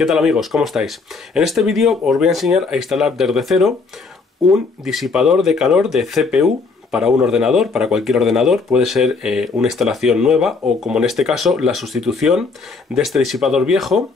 ¿Qué tal amigos? ¿Cómo estáis? En este vídeo os voy a enseñar a instalar desde cero un disipador de calor de CPU para un ordenador, para cualquier ordenador, puede ser eh, una instalación nueva o como en este caso la sustitución de este disipador viejo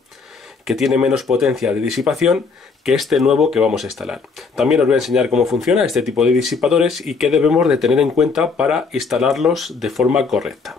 que tiene menos potencia de disipación que este nuevo que vamos a instalar. También os voy a enseñar cómo funciona este tipo de disipadores y qué debemos de tener en cuenta para instalarlos de forma correcta.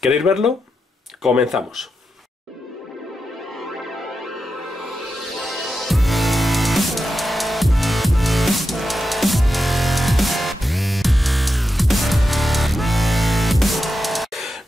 ¿Queréis verlo? Comenzamos.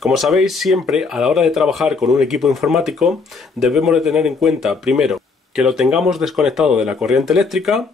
Como sabéis, siempre a la hora de trabajar con un equipo informático debemos de tener en cuenta, primero, que lo tengamos desconectado de la corriente eléctrica,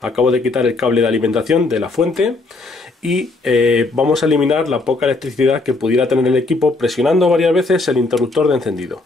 acabo de quitar el cable de alimentación de la fuente y eh, vamos a eliminar la poca electricidad que pudiera tener el equipo presionando varias veces el interruptor de encendido.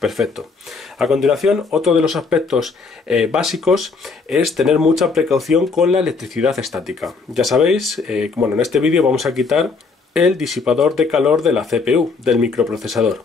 Perfecto. A continuación, otro de los aspectos eh, básicos es tener mucha precaución con la electricidad estática. Ya sabéis, eh, bueno, en este vídeo vamos a quitar el disipador de calor de la CPU, del microprocesador.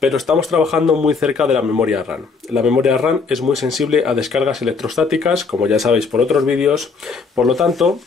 Pero estamos trabajando muy cerca de la memoria RAM. La memoria RAM es muy sensible a descargas electrostáticas, como ya sabéis por otros vídeos. Por lo tanto,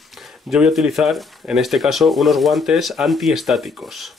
yo voy a utilizar, en este caso, unos guantes antiestáticos.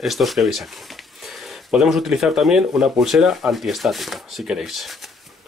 Estos que veis aquí. Podemos utilizar también una pulsera antiestática, si queréis.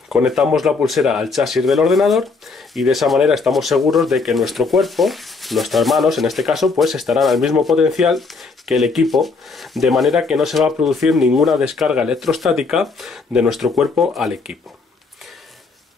Conectamos la pulsera al chasis del ordenador y de esa manera estamos seguros de que nuestro cuerpo nuestras manos, en este caso, pues estarán al mismo potencial que el equipo, de manera que no se va a producir ninguna descarga electrostática de nuestro cuerpo al equipo.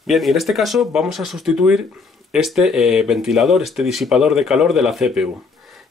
Bien, y en este caso vamos a sustituir este eh, ventilador, este disipador de calor de la CPU.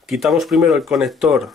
Quitamos primero el conector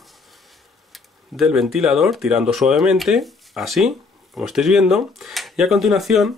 del ventilador, tirando suavemente, así, como estáis viendo, y a continuación,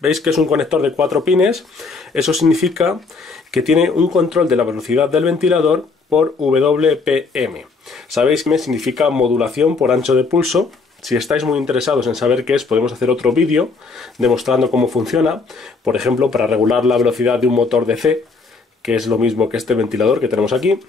veis que es un conector de cuatro pines, eso significa que tiene un control de la velocidad del ventilador por WPM. Sabéis que significa modulación por ancho de pulso. Si estáis muy interesados en saber qué es, podemos hacer otro vídeo demostrando cómo funciona. Por ejemplo, para regular la velocidad de un motor DC, que es lo mismo que este ventilador que tenemos aquí.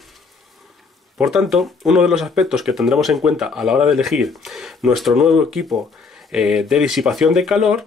Por tanto, uno de los aspectos que tendremos en cuenta a la hora de elegir nuestro nuevo equipo eh, de disipación de calor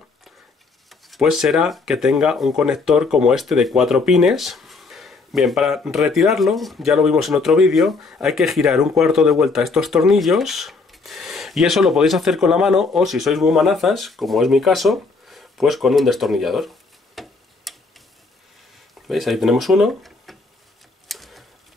pues será que tenga un conector como este de cuatro pines. Bien, para retirarlo, ya lo vimos en otro vídeo, hay que girar un cuarto de vuelta estos tornillos y eso lo podéis hacer con la mano o si sois muy manazas, como es mi caso, pues con un destornillador. ¿Veis? Ahí tenemos uno,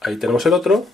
ahí tenemos el otro.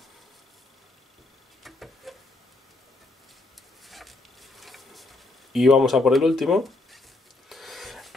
Y vamos a por el último.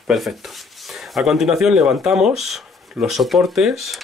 Perfecto. A continuación levantamos los soportes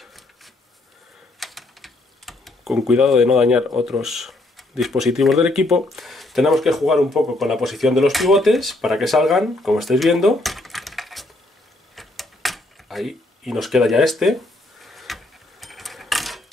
con cuidado de no dañar otros dispositivos del equipo. Tenemos que jugar un poco con la posición de los pivotes para que salgan, como estáis viendo. Ahí, y nos queda ya este.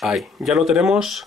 Ahí, ya lo tenemos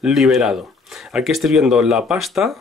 liberado. Aquí estáis viendo la pasta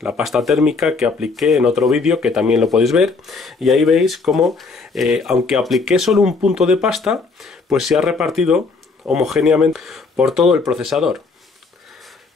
la pasta térmica que apliqué en otro vídeo que también lo podéis ver. Y ahí veis cómo eh, aunque apliqué solo un punto de pasta pues se ha repartido homogéneamente por todo el procesador.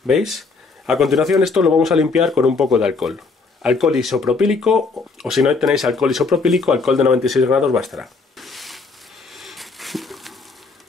¿veis? a continuación esto lo vamos a limpiar con un poco de alcohol. Alcohol isopropílico o si no tenéis alcohol isopropílico alcohol de 96 grados bastará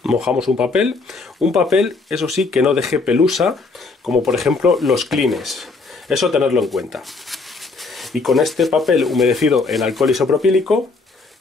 mojamos un papel. Un papel eso sí que no deje pelusa como por ejemplo los clines eso tenerlo en cuenta. Y con este papel humedecido en alcohol isopropílico,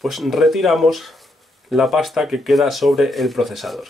pues retiramos la pasta que queda sobre el procesador.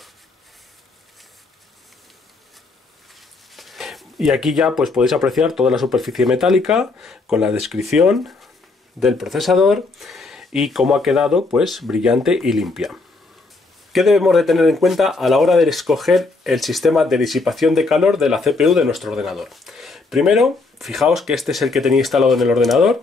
Y aquí ya pues podéis apreciar toda la superficie metálica con la descripción del procesador y cómo ha quedado pues brillante y limpia. ¿Qué debemos de tener en cuenta a la hora de escoger el sistema de disipación de calor de la CPU de nuestro ordenador? Primero, fijaos que este es el que tenía instalado en el ordenador,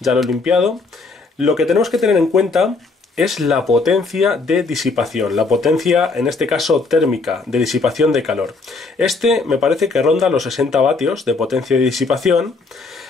ya lo he limpiado. Lo que tenemos que tener en cuenta es la potencia de disipación, la potencia en este caso térmica de disipación de calor. Este me parece que ronda los 60 vatios de potencia de disipación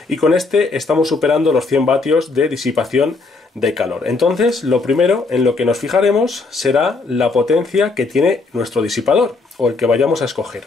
y con este estamos superando los 100 vatios de disipación de calor. Entonces, lo primero en lo que nos fijaremos será la potencia que tiene nuestro disipador o el que vayamos a escoger.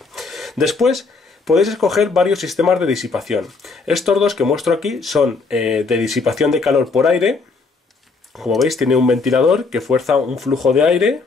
Después, podéis escoger varios sistemas de disipación. Estos dos que muestro aquí son eh, de disipación de calor por aire. Como veis tiene un ventilador que fuerza un flujo de aire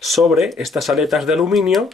sobre estas aletas de aluminio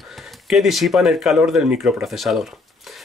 que disipan el calor del microprocesador.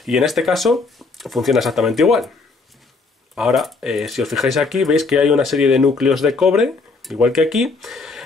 Y en este caso funciona exactamente igual. Ahora, eh, si os fijáis aquí, veis que hay una serie de núcleos de cobre, igual que aquí.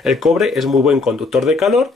El cobre es muy buen conductor de calor.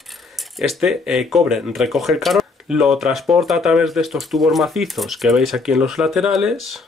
Este eh, cobre recoge el calor, lo transporta a través de estos tubos macizos que veis aquí en los laterales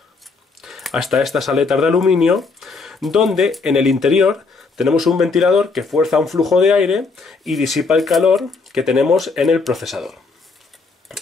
hasta estas aletas de aluminio, donde en el interior tenemos un ventilador que fuerza un flujo de aire y disipa el calor que tenemos en el procesador.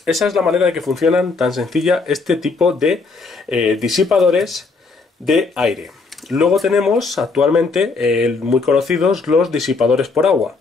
Esa es la manera de que funcionan tan sencilla este tipo de eh, disipadores de aire. Luego tenemos actualmente eh, muy conocidos los disipadores por agua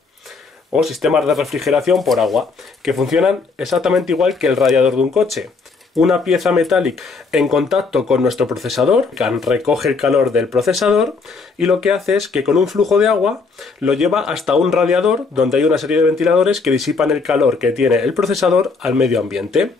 o sistemas de refrigeración por agua que funcionan exactamente igual que el radiador de un coche una pieza metálica en contacto con nuestro procesador, recoge el calor del procesador y lo que hace es que con un flujo de agua lo lleva hasta un radiador donde hay una serie de ventiladores que disipan el calor que tiene el procesador al medio ambiente.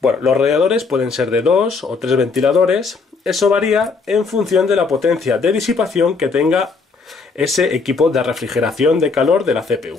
Bueno, los radiadores pueden ser de dos o tres ventiladores, eso varía en función de la potencia de disipación que tenga ese equipo de refrigeración de calor de la CPU.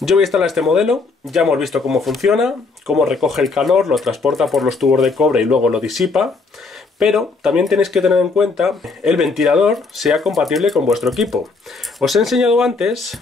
Yo voy a instalar este modelo, ya hemos visto cómo funciona, cómo recoge el calor, lo transporta por los tubos de cobre y luego lo disipa, pero también tenéis que tener en cuenta el ventilador sea compatible con vuestro equipo. Os he enseñado antes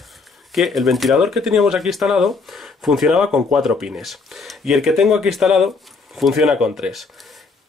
que el ventilador que teníamos aquí instalado funcionaba con cuatro pines y el que tengo aquí instalado funciona con tres.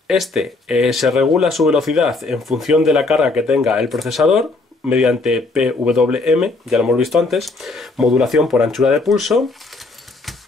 Este eh, se regula su velocidad en función de la carga que tenga el procesador, mediante PWM, ya lo hemos visto antes, modulación por anchura de pulso,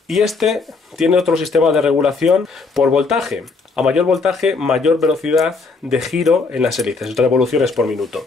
y este tiene otro sistema de regulación por voltaje. A mayor voltaje, mayor velocidad de giro en las hélices, revoluciones por minuto.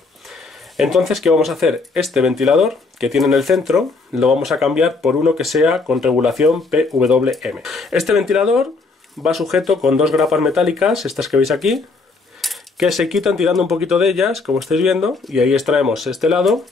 Entonces, ¿qué vamos a hacer? Este ventilador que tiene en el centro lo vamos a cambiar por uno que sea con regulación PWM. Este ventilador va sujeto con dos grapas metálicas, estas que veis aquí, que se quitan tirando un poquito de ellas, como estáis viendo, y ahí extraemos este lado,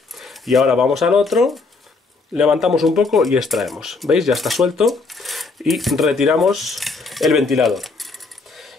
y ahora vamos al otro, levantamos un poco y extraemos. ¿Veis? Ya está suelto, y retiramos el ventilador.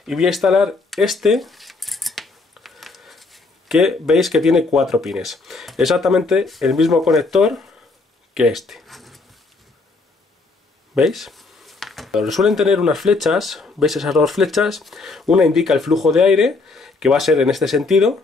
Y voy a instalar este, que veis que tiene cuatro pines. Exactamente el mismo conector que este. ¿Veis? Suelen tener unas flechas, ¿veis esas dos flechas? Una indica el flujo de aire que va a ser en este sentido,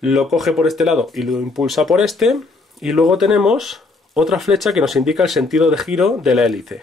lo coge por este lado y lo impulsa por este, y luego tenemos otra flecha que nos indica el sentido de giro de la hélice,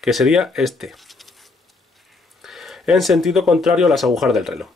que sería este, en sentido contrario a las agujas del reloj.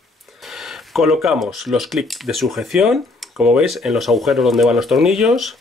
Colocamos los clics de sujeción, como veis, en los agujeros donde van los tornillos,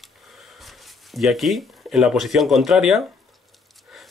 y aquí, en la posición contraria,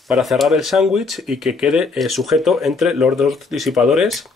para cerrar el sándwich y que quede eh, sujeto entre los dos disipadores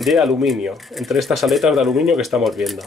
de aluminio, entre estas aletas de aluminio que estamos viendo.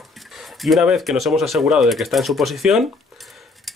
Y una vez que nos hemos asegurado de que está en su posición,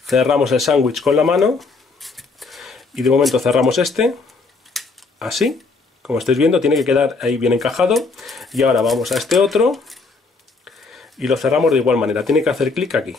cerramos el sándwich con la mano y de momento cerramos este, así, como estáis viendo tiene que quedar ahí bien encajado y ahora vamos a este otro y lo cerramos de igual manera, tiene que hacer clic aquí,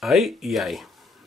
ahí y ahí,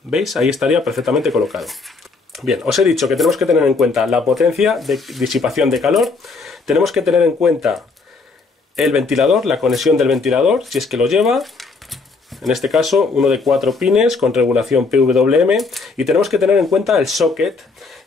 ¿veis? Ahí estaría perfectamente colocado. Bien, os he dicho que tenemos que tener en cuenta la potencia de disipación de calor, tenemos que tener en cuenta el ventilador, la conexión del ventilador, si es que lo lleva, en este caso uno de cuatro pines con regulación PWM, y tenemos que tener en cuenta el socket,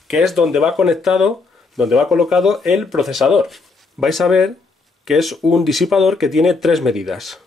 que es donde va conectado, donde va colocado el procesador. Vais a ver que es un disipador que tiene tres medidas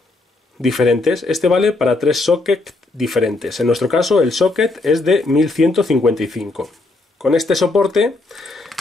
diferentes. Este vale para tres sockets diferentes. En nuestro caso el socket es de 1155. Con este soporte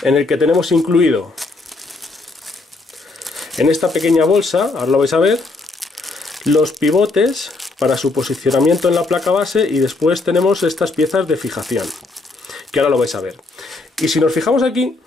en el que tenemos incluido en esta pequeña bolsa, ahora lo vais a ver, los pivotes para su posicionamiento en la placa base y después tenemos estas piezas de fijación, que ahora lo vais a ver. Y si nos fijamos aquí,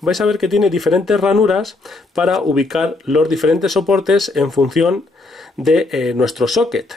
vais a ver que tiene diferentes ranuras para ubicar los diferentes soportes en función de eh, nuestro socket.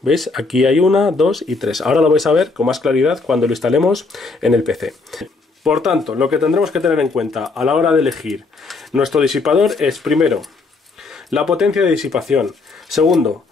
¿Veis? Aquí hay una, dos y tres. Ahora lo vais a ver con más claridad cuando lo instalemos en el PC. Por tanto, lo que tendremos que tener en cuenta a la hora de elegir nuestro disipador es, primero, la potencia de disipación. Segundo,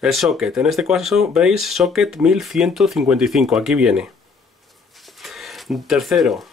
el socket. En este caso, veis, socket 1155. Aquí viene. Tercero,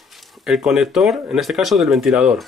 el conector, en este caso del ventilador,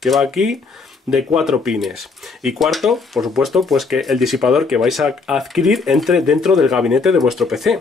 que va aquí de cuatro pines. Y cuarto, por supuesto, pues que el disipador que vais a adquirir entre dentro del gabinete de vuestro PC.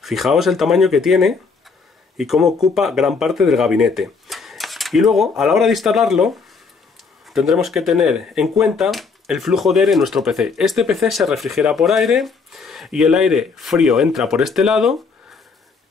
Fijaos el tamaño que tiene y cómo ocupa gran parte del gabinete. Y luego, a la hora de instalarlo, tendremos que tener en cuenta el flujo de aire en nuestro PC. Este PC se refrigera por aire y el aire frío entra por este lado,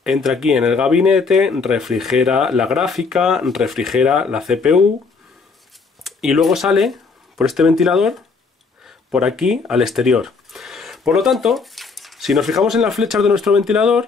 entra aquí en el gabinete, refrigera la gráfica, refrigera la CPU y luego sale por este ventilador por aquí al exterior. Por lo tanto, si nos fijamos en las flechas de nuestro ventilador,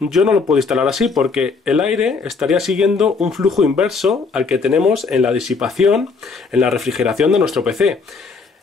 yo no lo puedo instalar así porque el aire estaría siguiendo un flujo inverso al que tenemos en la disipación, en la refrigeración de nuestro PC.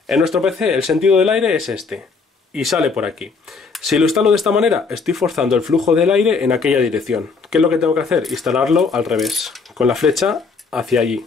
En nuestro PC el sentido del aire es este y sale por aquí. Si lo instalo de esta manera, estoy forzando el flujo del aire en aquella dirección. ¿Qué es lo que tengo que hacer? Instalarlo al revés, con la flecha hacia allí.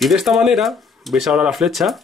Y de esta manera, veis ahora la flecha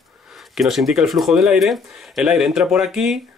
que nos indica el flujo del aire, el aire entra por aquí,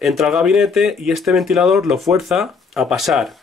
entra al gabinete y este ventilador lo fuerza a pasar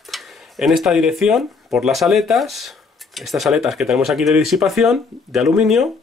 en esta dirección por las aletas, estas aletas que tenemos aquí de disipación de aluminio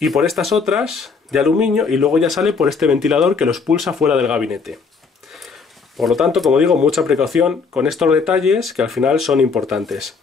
y por estas otras de aluminio y luego ya sale por este ventilador que los pulsa fuera del gabinete. Por lo tanto, como digo, mucha precaución con estos detalles que al final son importantes.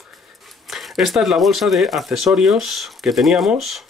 Esta es la bolsa de accesorios que teníamos.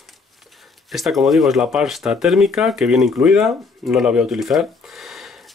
Esta, como digo, es la pasta térmica que viene incluida, no la voy a utilizar.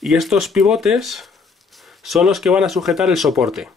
Y estos pivotes son los que van a sujetar el soporte.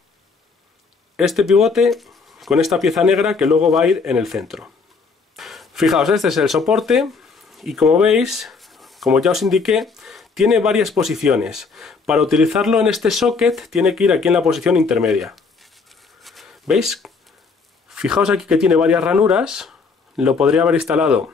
Este pivote con esta pieza negra que luego va a ir en el centro. Fijaos, este es el soporte y como veis, como ya os indiqué, tiene varias posiciones. Para utilizarlo en este socket tiene que ir aquí en la posición intermedia. ¿Veis? Fijaos aquí que tiene varias ranuras. Lo podría haber instalado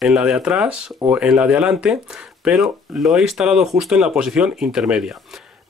en la de atrás o en la de adelante, pero lo he instalado justo en la posición intermedia.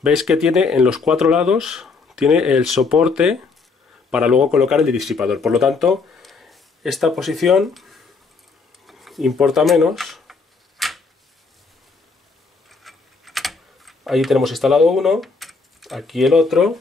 Veis que tiene en los cuatro lados, tiene el soporte para luego colocar el disipador. Por lo tanto, esta posición importa menos. Ahí tenemos instalado uno, aquí el otro.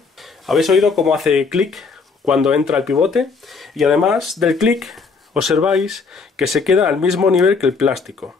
¿Habéis oído cómo hace clic cuando entra el pivote? Y además del clic, observáis que se queda al mismo nivel que el plástico.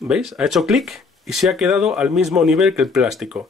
¿Veis? Ha hecho clic y se ha quedado al mismo nivel que el plástico.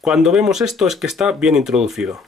Cuando vemos esto es que está bien introducido.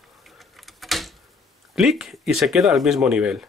Clic y se queda al mismo nivel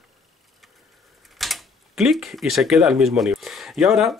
clic y se queda al mismo nivel. Y ahora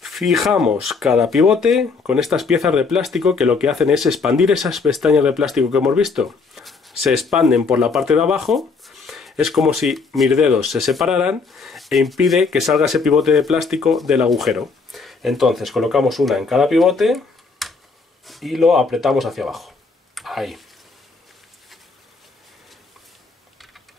fijamos cada pivote con estas piezas de plástico que lo que hacen es expandir esas pestañas de plástico que hemos visto. Se expanden por la parte de abajo, es como si mis dedos se separaran e impide que salga ese pivote de plástico del agujero. Entonces colocamos una en cada pivote y lo apretamos hacia abajo. Ahí.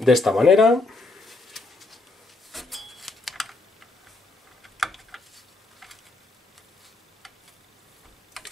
de esta manera.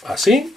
Así.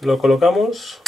Lo colocamos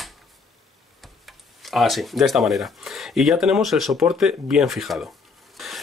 así, de esta manera. Y ya tenemos el soporte bien fijado.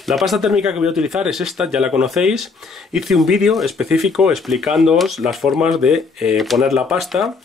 La pasta térmica que voy a utilizar es esta, ya la conocéis. Hice un vídeo específico explicándoos las formas de eh, poner la pasta.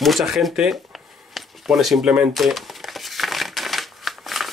Mucha gente pone simplemente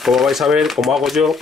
como vais a ver, como hago yo,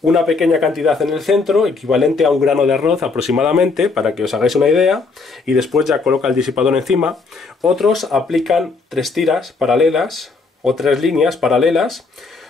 una pequeña cantidad en el centro, equivalente a un grano de arroz aproximadamente, para que os hagáis una idea, y después ya coloca el disipador encima. Otros aplican tres tiras paralelas o tres líneas paralelas.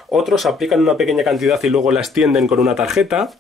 Otros aplican una pequeña cantidad y luego la extienden con una tarjeta.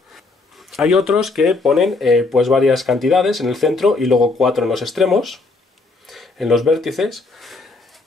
Hay otros que ponen eh, pues varias cantidades en el centro y luego cuatro en los extremos, en los vértices.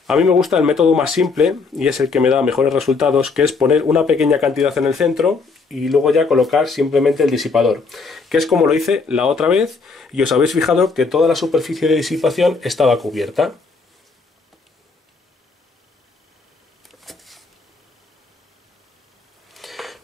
A mí me gusta el método más simple y es el que me da mejores resultados, que es poner una pequeña cantidad en el centro y luego ya colocar simplemente el disipador, que es como lo hice la otra vez y os habéis fijado que toda la superficie de disipación estaba cubierta.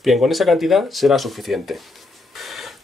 Bien, con esa cantidad será suficiente.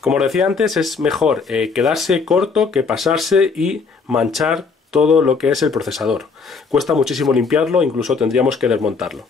Como os decía antes, es mejor eh, quedarse corto que pasarse y manchar todo lo que es el procesador. Cuesta muchísimo limpiarlo, incluso tendríamos que desmontarlo.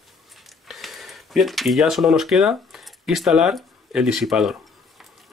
Bien, y ya solo nos queda instalar el disipador.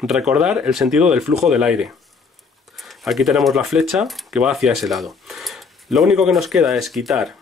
Recordar el sentido del flujo del aire. aquí tenemos la flecha que va hacia ese lado. Lo único que nos queda es quitar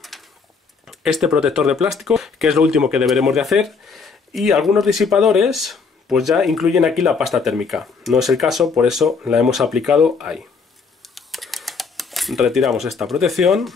este protector de plástico, que es lo último que deberemos de hacer, y algunos disipadores pues ya incluyen aquí la pasta térmica. No es el caso, por eso la hemos aplicado ahí. Retiramos esta protección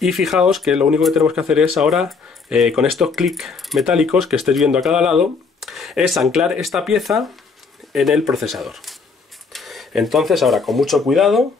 y fijaos que lo único que tenemos que hacer es ahora, eh, con estos clics metálicos que estéis viendo a cada lado, es anclar esta pieza en el procesador. Entonces ahora con mucho cuidado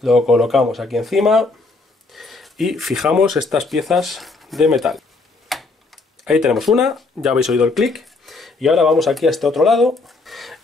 lo colocamos aquí encima y fijamos estas piezas de metal. Ahí tenemos una, ya habéis oído el clic. Y ahora vamos aquí a este otro lado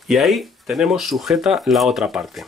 y ahí tenemos sujeta la otra parte.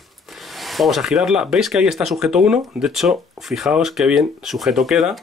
Vamos a girarla. ¿Veis que ahí está sujeto uno? De hecho, fijaos qué bien sujeto queda.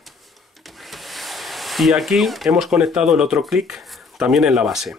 Y aquí hemos conectado el otro clic también en la base.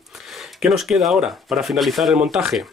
¿Qué nos queda ahora para finalizar el montaje?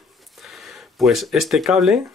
Pues este cable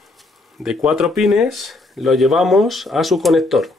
de cuatro pines lo llevamos a su conector,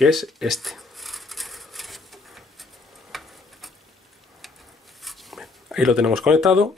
que es este. Ahí lo tenemos conectado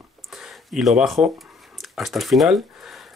y lo bajo hasta el final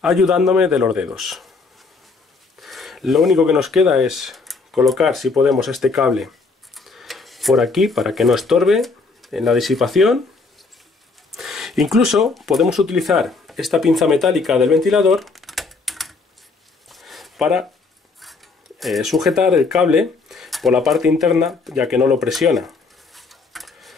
ayudándome de los dedos. Lo único que nos queda es colocar, si podemos, este cable por aquí para que no estorbe en la disipación. Incluso podemos utilizar esta pinza metálica del ventilador para eh, sujetar el cable por la parte interna ya que no lo presiona.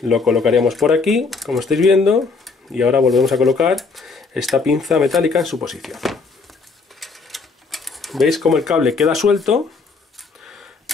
Lo colocaríamos por aquí, como estáis viendo, y ahora volvemos a colocar esta pinza metálica en su posición. ¿Veis cómo el cable queda suelto?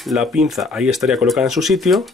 La pinza ahí estaría colocada en su sitio.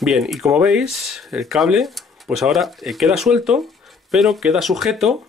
Bien, y como veis, el cable, pues ahora eh, queda suelto, pero queda sujeto,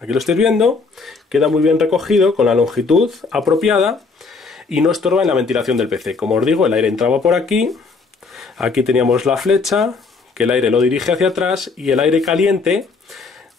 aquí lo estáis viendo, queda muy bien recogido con la longitud apropiada y no estorba en la ventilación del PC. Como os digo, el aire entraba por aquí, aquí teníamos la flecha, que el aire lo dirige hacia atrás y el aire caliente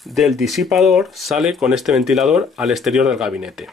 del disipador sale con este ventilador al exterior del gabinete.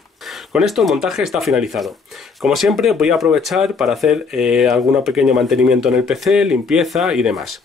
Con esto el montaje está finalizado. Como siempre voy a aprovechar para hacer eh, algún pequeño mantenimiento en el PC, limpieza y demás.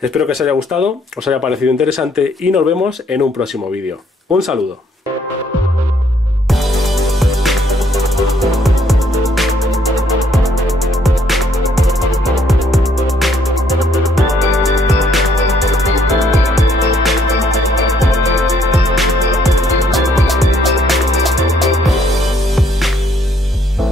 Espero que os haya gustado, os haya parecido interesante y nos vemos en un próximo vídeo. Un saludo.